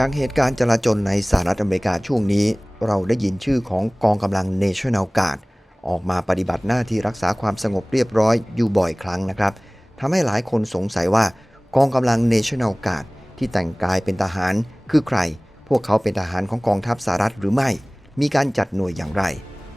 จากเหตุการณ์จลาจลในสหรัฐอเมริกาช่วงนี้ เราได้ยินชื่อของกองกำลัง National Guard ออกมาปฏิบัติหน้าที่รักษาความสงบเรียบร้อยอยู่บ่อยครั้งนะครับทำให้หลายคนสงสัยว่ากองกำลัง National Guard ที่แต่งกายเป็นทหารคือใคร พวกเขาเป็นทหารของกองทัพสหรัฐหรือไม่ มีการจัดหน่วยอย่างไร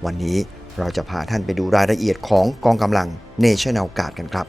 วันนี้เราจะพาท่านไปดูรายละเอียดของกองกำลัง National Guard กันครับ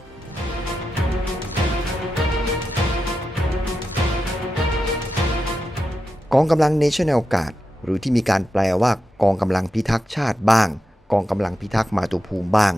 กองกำลัง National Guard หรือที่มีการแปลว่ากองกำลังพิทักษ์ชาติบ้าง กองกำลังพิทักษ์มาตุภูมิบ้าง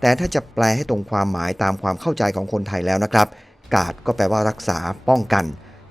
แต่ถ้าจะแปลให้ตรงความหมายตามความเข้าใจของคนไทยแล้วนะครับ กาดก็แปลว่ารักษาป้องกัน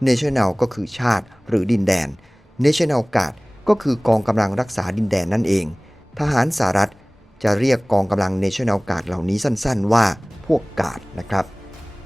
National ก็คือชาติหรือดินแดน National Guard ก็คือกองกำลังรักษาดินแดนนั่นเอง ทหารสหรัฐจะเรียกกองกำลัง National Guard เหล่านี้สั้นๆ ว่าพวกกาดนะครับ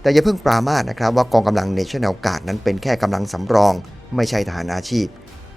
แต่อย่าเพิ่งปรามาสนะครับว่ากองกำลัง National Guard นั้นเป็นแค่กำลังสำรอง ไม่ใช่ทหารอาชีพ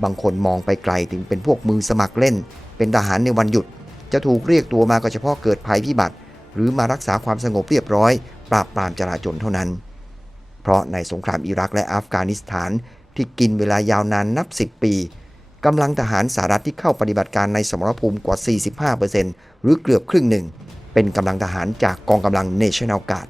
บางคนมองไปไกลถึงเป็นพวกมือสมัครเล่น เป็นทหารในวันหยุด จะถูกเรียกตัวมาก็เฉพาะเกิดภัยพิบัติ หรือมารักษาความสงบเรียบร้อย ปราบปรามจราจนเท่านั้น เพราะในสงครามอิรักและอัฟกานิสถานที่กินเวลายาวนานนับ 10 ปีกำลังทหารสหรัฐที่เข้าปฏิบัติการในสมรภูมิกว่า 45%หรือเกือบครึ่งหนึ่ง เป็นกำลังทหารจากกองกำลัง National Guard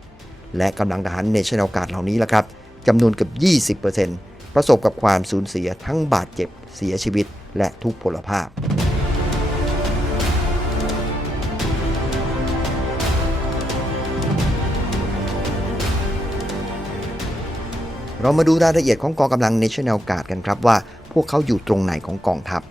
และกำลังทหาร National Guard เหล่านี้ละครับจำนวนเกือบ 20% ประสบกับความสูญเสียทั้งบาดเจ็บเสียชีวิต และทุกพลภาพเรามาดูรายละเอียดของกองกำลัง National Guard กันครับว่า พวกเขาอยู่ตรงไหนของกองทัพ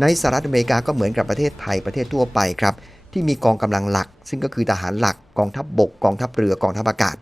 ในสหรัฐอเมริกาก็เหมือนกับประเทศไทยประเทศทั่วไปครับ ที่มีกองกำลังหลัก ซึ่งก็คือทหารหลักกองทัพบบก กองทัพเรือกองทัพอากาศ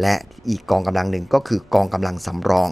และอีกกองกำลังหนึ่งก็คือกองกำลังสำรอง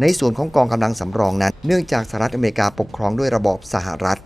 ในส่วนของกองกำลังสำรองนั้น เนื่องจากสหรัฐอเมริกาปกครองด้วยระบอบสหรัฐ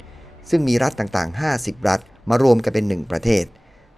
ซึ่งมีรัฐต่างๆ 50 รัฐมารวมกันเป็นหนึ่งประเทศ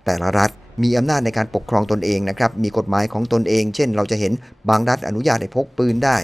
แต่ละรัฐมีอำนาจในการปกครองตนเองนะครับ มีกฎหมายของตนเอง เช่น เราจะเห็นบางรัฐอนุญาตให้พกปืนได้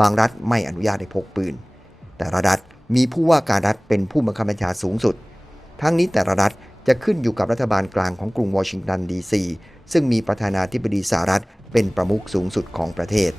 บางรัฐไม่อนุญาตให้พกปืน แต่ละรัฐมีผู้ว่าการรัฐเป็นผู้บังคับบัญชาสูงสุด ทั้งนี้แต่ละรัฐจะขึ้นอยู่กับรัฐบาลกลางของกรุงวอชิงตันดีซีซึ่งมีประธานาธิบดีสหรัฐเป็นประมุขสูงสุดของประเทศ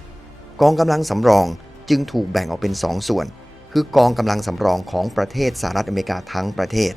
กองกำลังสำรองจึงถูกแบ่งออกเป็น 2 ส่วน คือกองกำลังสำรองของประเทศสหรัฐอเมริกาทั้งประเทศ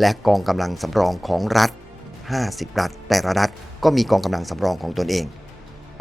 และกองกำลังสำรองของรัฐ 50 รัฐ แต่ละรัฐก็มีกองกำลังสำรองของตนเอง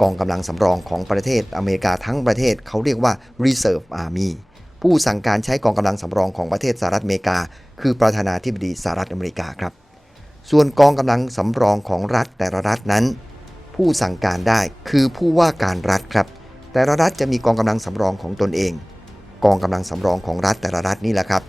กองกำลังสำรองของประเทศอเมริกาทั้งประเทศเขาเรียกว่า Reserve Army ผู้สั่งการใช้กองกำลังสำรองของประเทศสหรัฐอเมริกา คือประธานาธิบดีสหรัฐอเมริกาครับ ส่วนกองกำลังสำรองของรัฐแต่ละรัฐนั้น ผู้สั่งการได้คือผู้ว่าการรัฐครับ แต่ละรัฐจะมีกองกำลังสำรองของตนเอง กองกำลังสำรองของรัฐแต่ละรัฐนี่แหละครับ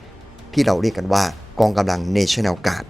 ที่เราเรียกกันว่ากองกำลัง National Guard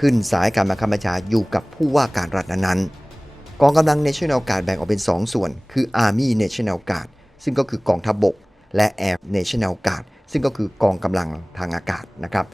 ขึ้นสายการบังคับบัญชาอยู่กับผู้ว่าการรัฐนั้นๆกองกำลัง National Guard แบ่งออกเป็น 2 ส่วน คือ Army National Guard ซึ่งก็คือกองทัพบบก และ Air National Guard ซึ่งก็คือกองกำลังทางอากาศนะครับ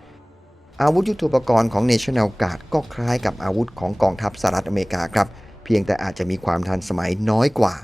อาวุธยุทโธปกรณ์ของ National Guard ก็คล้ายกับอาวุธของกองทัพสหรัฐอเมริกาครับ เพียงแต่อาจจะมีความทันสมัยน้อยกว่า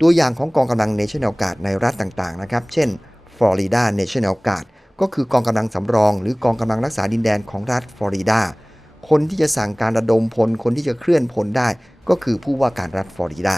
ตัวอย่างของกองกำลัง National Guard ในรัฐต่างๆนะครับ เช่น Florida National Guard ก็คือกองกำลังสำรอง หรือกองกำลังรักษาดินแดนของรัฐฟลอริดา คนที่จะสั่งการระดมพล คนที่จะเคลื่อนพลได้ ก็คือผู้ว่าการรัฐฟลอริดา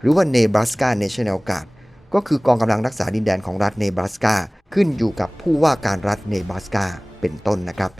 หรือว่า Nebraska National Guard ก็คือกองกำลังรักษาดินแดนของรัฐเนบราสกาขึ้นอยู่กับผู้ว่าการรัฐเนบราสกาเป็นต้นนะครับ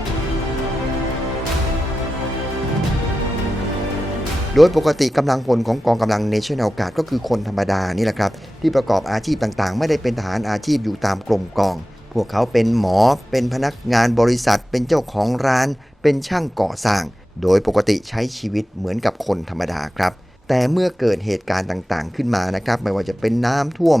โดยปกติกำลังพลของกองกำลัง National Guard ก็คือคนธรรมดานี่แหละครับ ที่ประกอบอาชีพต่างๆ ไม่ได้เป็นทหารอาชีพอยู่ตามกรมกอง พวกเขาเป็นหมอ เป็นพนักงานบริษัท เป็นเจ้าของร้าน เป็นช่างก่อสร้าง โดยปกติใช้ชีวิตเหมือนกับคนธรรมดาครับ แต่เมื่อเกิดเหตุการณ์ต่างๆ ขึ้นมานะครับ ไม่ว่าจะเป็นน้ำท่วม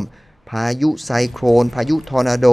พายุไซโครน พายุทอร์นาโด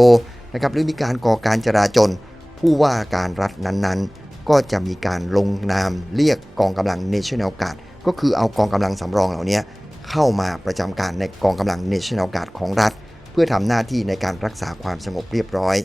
นะครับหรือมีการก่อการจราจนผู้ว่าการรัฐนั้นๆ ก็จะมีการลงนามเรียกกองกำลัง National Guard ก็คือเอากองกำลังสำรองเหล่านี้เข้ามาประจำการในกองกำลัง National Guard ของรัฐ เพื่อทำหน้าที่ในการรักษาความสงบเรียบร้อย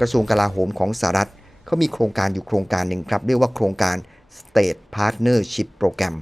กระทรวงกลาโหมของสหรัฐเขามีโครงการอยู่โครงการหนึ่งครับ เรียกว่าโครงการ State Partnership Program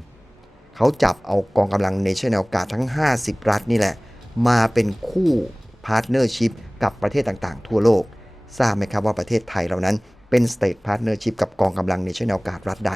เขาจับเอากองกำลัง National Guard ทั้ง 50 รัฐนี่แหละ มาเป็นคู่ Partnership กับประเทศต่างๆ ทั่วโลก ทราบไหมครับว่าประเทศไทยเรานั้นเป็น State Partnership กับกองกำลัง National Guard รัฐใด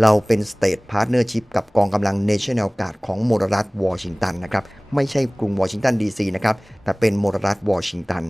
เราเป็น State Partnership กับกองกำลัง National Guard ของมลรัฐวอชิงตันนะครับไม่ใช่กรุงวอชิงตันดีซีนะครับแต่เป็นมลรัฐวอชิงตัน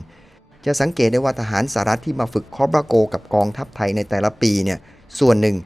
จะสังเกตได้ว่าทหารสหรัฐที่มาฝึกคอร์บราโกกับกองทัพไทยในแต่ละปีเนี่ยส่วนหนึ่ง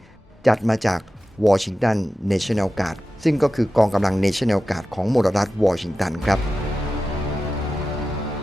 จัดมาจากวอชิงตัน National Guard ซึ่งก็คือกองกำลัง National Guard ของมลรัฐวอชิงตันครับ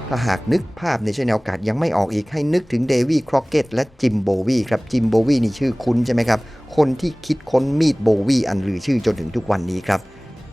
ถ้าหากนึกภาพในชั่นแนลการ์ดยังไม่ออกอีกให้นึกถึงเดวี่ครอกเก็ตและจิมโบวีครับจิมโบวีนี่ชื่อคุ้นใช่ไหมครับ คนที่คิดค้นมีดโบวีอันลือชื่อจนถึงทุกวันนี้ครับ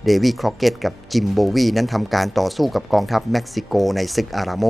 เดวี่ครอกเกตกับจิมโบวีนั้นทำการต่อสู้กับกองทัพเม็กซิโกในศึกอาราโม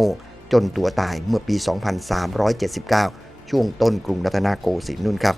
จนตัวตายเมื่อปี 2379 ช่วงต้นกรุงรัตนโกสินทร์นู่นครับ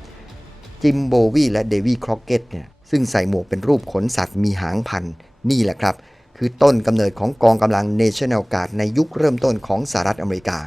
จิมโบวีและเดวี่ครอกเกตเนี่ยซึ่งใส่หมวกเป็นรูปขนสัตว์มีหางพัน นี่แหละครับ คือต้นกำเนิดของกองกำลัง National Guard ในยุคเริ่มต้นของสหรัฐอเมริกา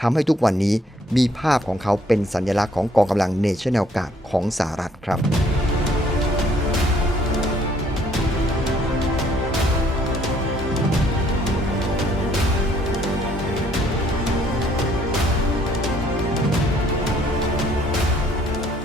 ทำให้ทุกวันนี้ มีภาพของเขาเป็นสัญลักษณ์ของกองกำลัง National Guard ของสหรัฐครับ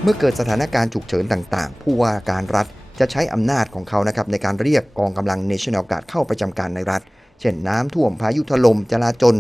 เมื่อเกิดสถานการณ์ฉุกเฉินต่างๆ ผู้ว่าการรัฐจะใช้อำนาจของเขานะครับในการเรียกกองกำลัง National Guard เข้าประจำการในรัฐ เช่นน้ำท่วมพายุถล่มจลาจล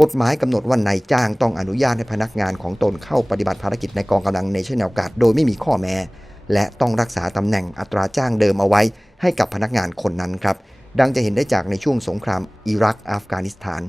กฎหมายกำหนดว่านายจ้างต้องอนุญาตให้พนักงานของตนเข้าปฏิบัติภารกิจในกองกำลัง National Guard โดยไม่มีข้อแม้ และต้องรักษาตำแหน่งอัตราจ้างเดิมเอาไว้ ให้กับพนักงานคนนั้นครับดังจะเห็นได้จากในช่วงสงครามอิรักอัฟกานิสถาน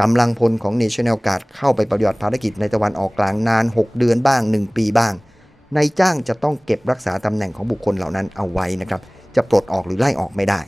กำลังพลของ National Guard เข้าไปปฏิบัติภารกิจในตะวันออกกลางนาน 6 เดือนบ้าง 1 ปีบ้างนายจ้างจะต้องเก็บรักษาตำแหน่งของบุคคลเหล่านั้นเอาไว้นะครับ จะปลดออกหรือไล่ออกไม่ได้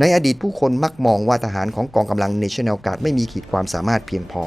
ในอดีตผู้คนมักมองว่าทหารของกองกำลัง National Guard ไม่มีขีดความสามารถเพียงพอ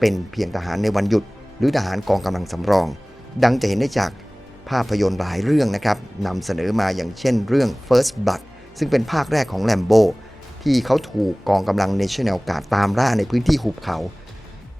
เป็นเพียงทหารในวันหยุด หรือทหารกองกำลังสำรอง ดังจะเห็นได้จากภาพยนตร์หลายเรื่องนะครับนำเสนอมาอย่างเช่นเรื่อง First Blood ซึ่งเป็นภาคแรกของแลมโบที่เขาถูกกองกำลัง National Guard ตามล่าในพื้นที่หุบเขา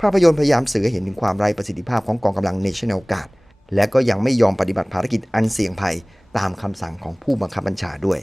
ภาพยนตร์พยายามสื่อให้เห็นถึงความไร้ประสิทธิภาพของกองกำลัง National Guard และก็ยังไม่ยอมปฏิบัติภารกิจอันเสี่ยงภัยตามคำสั่งของผู้บังคับบัญชาด้วย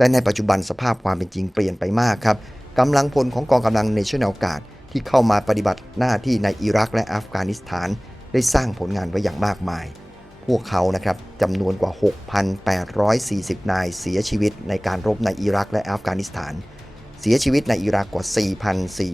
แต่ในปัจจุบันสภาพความเป็นจริงเปลี่ยนไปมากครับกำลังพลของกองกำลัง National Guard ที่เข้ามาปฏิบัติหน้าที่ในอิรักและอัฟกานิสถาน ได้สร้างผลงานไว้อย่างมากมาย พวกเขานะครับจำนวนกว่า 6,840 นายเสียชีวิตในการรบในอิรักและอัฟกานิสถาน เสียชีวิตในอิรักกว่า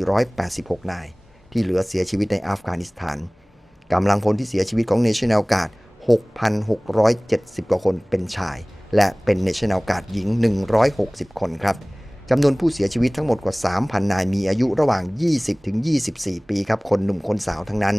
4,486 นาย ที่เหลือเสียชีวิตในอัฟกานิสถานกำลังพลที่เสียชีวิตของ National Guard 6,670 กว่าคนเป็นชาย และเป็น National Guard หญิง 160 คนครับจำนวนผู้เสียชีวิตทั้งหมดกว่า 3,000 นายมีอายุระหว่าง 20 ถึง 24 ปีครับ คนหนุ่มคนสาวทั้งนั้น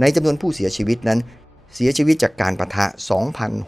ในจำนวนผู้เสียชีวิตนั้น เสียชีวิตจากการประทะ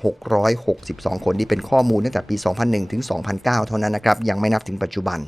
2,662 คนที่เป็นข้อมูลตั้งแต่ปี 2001 ถึง 2009 เท่านั้นนะครับ ยังไม่นับถึงปัจจุบัน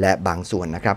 และบางส่วนนะครับ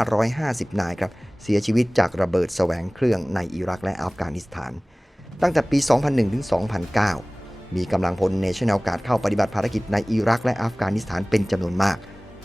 2,550 นายครับ เสียชีวิตจากระเบิดแสวงเครื่องในอิรักและอัฟกานิสถาน ตั้งแต่ปี 2001 ถึง 2009 มีกำลังพลเนชั่นแนลการ์ดเข้าปฏิบัติภารกิจในอิรักและอัฟกานิสถานเป็นจำนวนมาก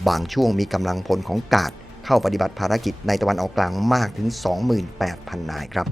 บางช่วงมีกำลังพลของกาดเข้าปฏิบัติภารกิจในตะวันออกกลางมากถึง 28,000 นายครับ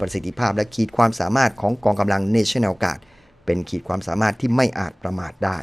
ประสิทธิภาพและขีดความสามารถของกองกำลัง National Guard เป็นขีดความสามารถที่ไม่อาจประมาทได้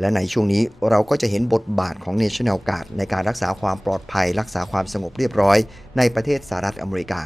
และในช่วงนี้เราก็จะเห็นบทบาทของ National Guard ในการรักษาความปลอดภัย รักษาความสงบเรียบร้อย ในประเทศสหรัฐอเมริกา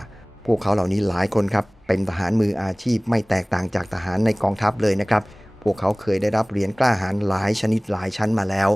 พวกเขาเหล่านี้หลายคนครับ เป็นทหารมืออาชีพไม่แตกต่างจากทหารในกองทัพเลยนะครับ พวกเขาเคยได้รับเหรียญกล้าหาญหลายชนิดหลายชั้นมาแล้ว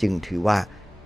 จึงถือว่า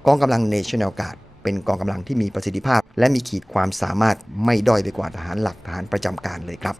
กองกำลัง National Guard เป็นกองกำลังที่มีประสิทธิภาพ และมีขีดความสามารถไม่ด้อยไปกว่าทหารหลักทหารประจำการเลยครับ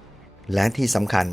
และที่สำคัญ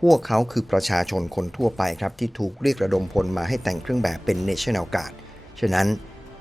พวกเขาคือประชาชนคนทั่วไปครับ ที่ถูกเรียกระดมพลมาให้แต่งเครื่องแบบเป็น National Guard ฉะนั้น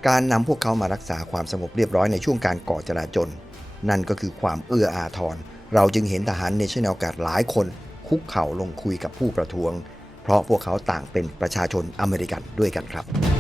การนำพวกเขามารักษาความสงบเรียบร้อยในช่วงการก่อจลาจลนั่นก็คือความเอื้ออาทร เราจึงเห็นทหาร National Guard หลายคน คุกเข่าลงคุยกับผู้ประท้วง เพราะพวกเขาต่างเป็นประชาชนอเมริกันด้วยกันครับ